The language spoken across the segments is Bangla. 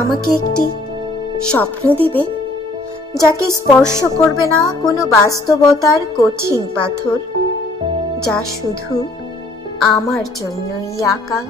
আমাকে একটি স্বপ্ন দিবে, যাকে স্পর্শ করবে না কোনো বাস্তবতার কঠিন পাথর, যা শুধু আমার জন্যই আঁকা।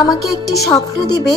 আমাকে একটি স্বপ্ন দিবে,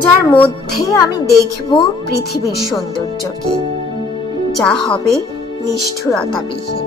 যার মধ্যে আমি দেখব পৃথিবীর সৌন্দর্যকে, যা হবে নিষ্ঠুরতাবিহীন।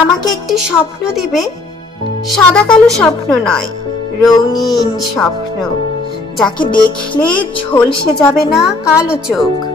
আমাকে একটি স্বপ্ন দিবে, সাদা কালো স্বপ্ন নয় রঙিন স্বপ্ন। যাকে দেখলে ঝলসে যাবে না কালো চোখ।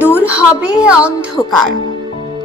দূর হবে অন্ধকার।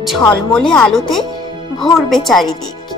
ঝলমলে আলোতে ভরবে চারিদিক।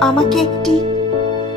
আমাকে একটি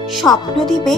স্বপ্ন দিবে,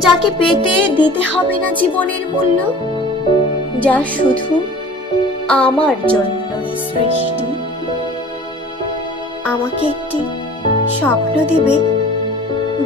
যাকে পেতে দিতে হবে না জীবনের মূল্য, যা শুধু আমার জন্য সৃষ্টি। আমাকে একটি স্বপ্ন দিবে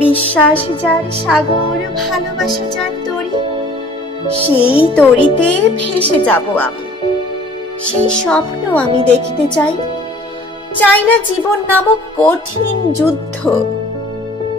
বিশ্বাস যার সাগর, ভালোবাসা যার তরি, সেই তরিতে ভেসে যাব আমি। সেই স্বপ্ন আমি দেখতে চাই। চাই না জীবন নামক কঠিন যুদ্ধ,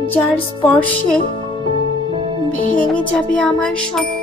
যার স্পর্শে ভেঙে যাবে আমার স্বপ্ন।